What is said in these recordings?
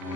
Hai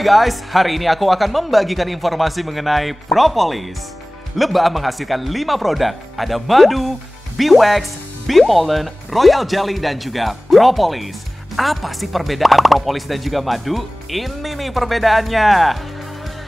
guys, hari ini aku akan membagikan informasi mengenai propolis. Lebah menghasilkan 5 produk. Ada madu, bee wax, bee pollen, royal jelly, dan juga propolis. Apa sih perbedaan propolis dan juga madu? Ini nih perbedaannya.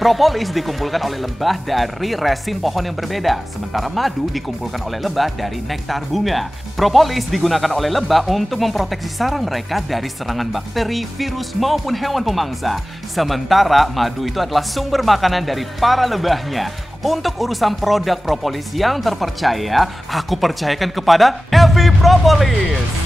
Propolis dikumpulkan oleh lebah dari resin pohon yang berbeda, sementara madu dikumpulkan oleh lebah dari nektar bunga. Propolis digunakan oleh lebah untuk memproteksi sarang mereka dari serangan bakteri, virus, maupun hewan pemangsa. Sementara madu itu adalah sumber makanan dari para lebahnya. Untuk urusan produk propolis yang terpercaya, aku percayakan kepada Evi Propolis.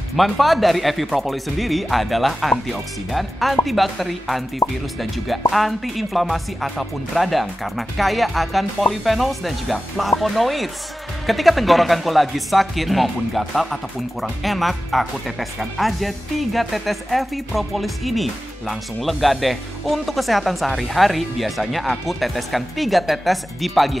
Manfaat dari Evi Propolis sendiri adalah antioksidan, antibakteri, antivirus, dan juga antiinflamasi ataupun radang karena kaya akan polyphenols dan juga flavonoids. Ketika tenggorokanku lagi sakit maupun gatal ataupun kurang enak, aku teteskan aja 3 tetes Evi Propolis ini. Langsung lega deh. Untuk kesehatan sehari-hari, biasanya aku teteskan 3 tetes di pagi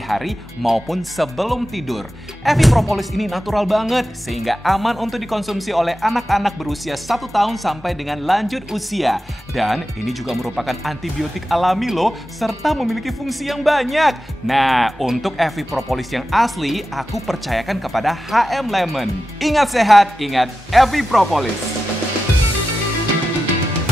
hari maupun sebelum tidur. Evi Propolis ini natural banget, sehingga aman untuk dikonsumsi oleh anak-anak berusia 1 tahun sampai dengan lanjut usia. Dan ini juga merupakan antibiotik alami loh, serta memiliki fungsi yang banyak. Nah, untuk Evi Propolis yang asli, percayakan kepada HM Lemon. Ingat sehat, ingat Evi Propolis.